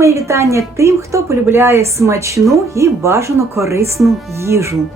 мої вітання тим, хто полюбляє смачну і бажано корисну їжу.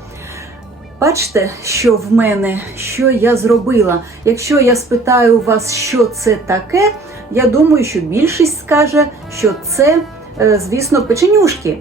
Бачите, що в мене, що я зробила. Якщо я спитаю вас, що це таке, я думаю, що більшість скаже, що це, е, звісно, печенюшки.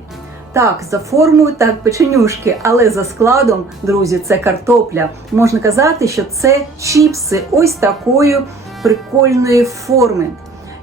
Так, за формою так печенюшки, але за складом, друзі, це картопля. Можна казати, що це чіпси ось такої прикольної форми.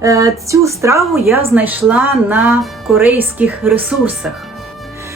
Е, Цю страву я знайшла на корейських ресурсах.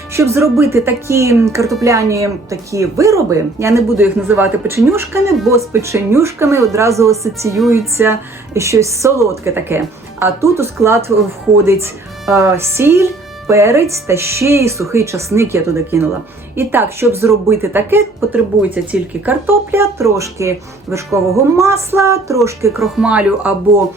Щоб зробити такі картопляні такі вироби, я не буду їх називати печенюшками, бо з печенюшками одразу асоціюється щось солодке таке. А тут у склад входить е, сіль, перець та ще й сухий часник я туди кинула. І так, щоб зробити таке, потребується тільки картопля, трошки вершкового масла, трошки крохмалю або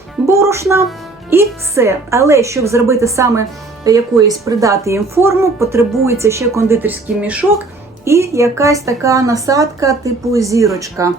борошна, і все. Але щоб зробити саме якоїсь придати їм форму, потребується ще кондитерський мішок і якась така насадка, типу зірочка.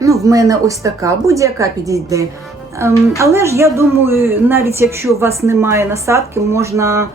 Ну, в мене ось така, будь-яка підійде. Ем, але ж я думаю, навіть якщо у вас немає насадки, можна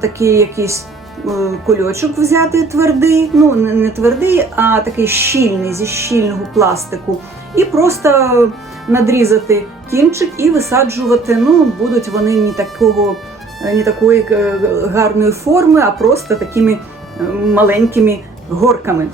такий якийсь е, кульочок взяти твердий, ну не, твердий, а такий щільний зі щільного пластику, і просто надрізати кінчик і висаджувати. Ну, будуть вони не такого, не такої е, гарної форми, а просто такими е, маленькими горками.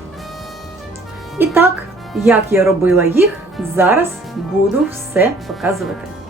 І так, як я робила їх, зараз буду все показувати.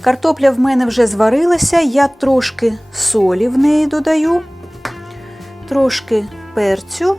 Картопля в мене вже зварилася, я трошки солі в неї додаю, трошки перцю.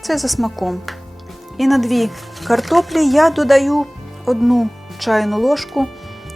Це за смаком. І на дві картоплі я додаю одну чайну ложку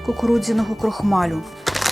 кукурудзяного крохмалю.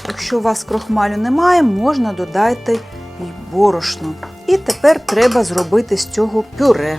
Якщо у вас крохмалю немає, можна додати і борошно. І тепер треба зробити з цього пюре.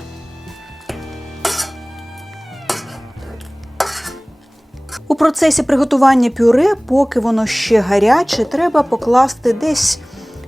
Процесі приготування пюре, поки воно ще гаряче, треба покласти десь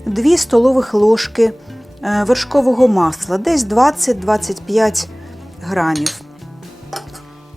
2 столових ложки е, вершкового масла, десь 20-25 грамів.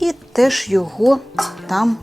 І теж його там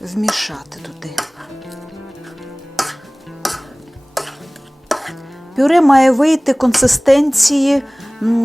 вмішати туди. Пюре має вийти консистенції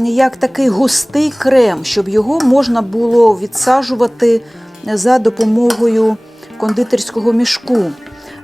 як такий густий крем, щоб його можна було відсаджувати за допомогою кондитерського мішку.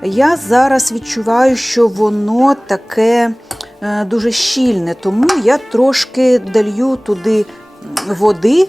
Я зараз відчуваю, що воно таке е, дуже щільне, тому я трошки долью туди води,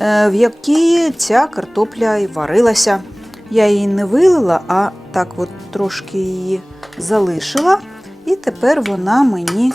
е, в якій ця картопля і варилася. Я її не вилила, а так от трошки її залишила, і тепер вона мені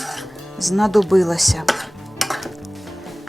знадобилася.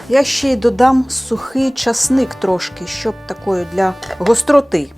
Я ще й додам сухий часник трошки, щоб такою для гостроти.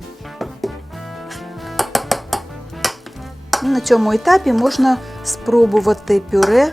На цьому етапі можна спробувати пюре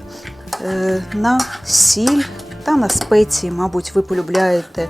е, на сіль та на спеції. Мабуть, ви полюбляєте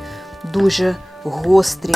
дуже гострі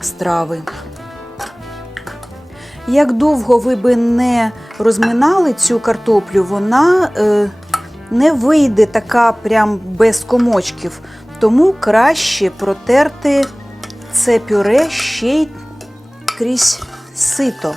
страви. Як довго ви би не розминали цю картоплю, вона е, не вийде така прям без комочків. Тому краще протерти це пюре ще й крізь сито.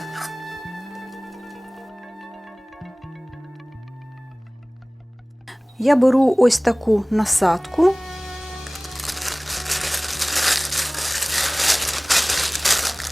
Я беру ось таку насадку.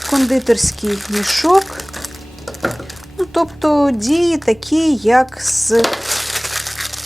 Кондитерський мішок. Ну, тобто дії такі, як з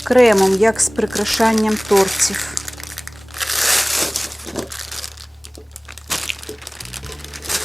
кремом, як з прикрашанням тортів.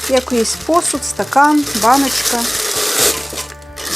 Якийсь посуд, стакан, баночка,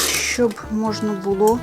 щоб можна було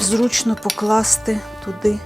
зручно покласти туди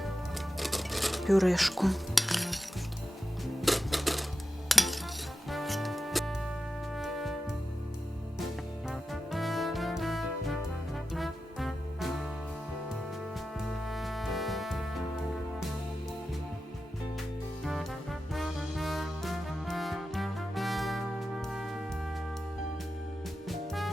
пюрешку.